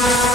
Yeah.